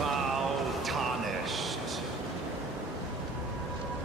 foul tarnished.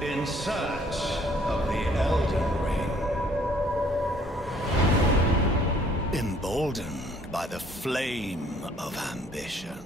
In search of the Elden Ring. Emboldened by the flame of ambition.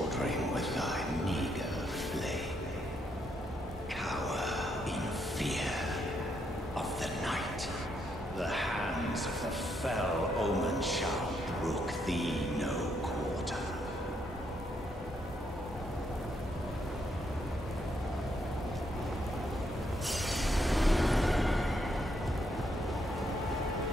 Smouldering with thy meager flame. Cower in fear of the night. The hands of the fell omen shall brook thee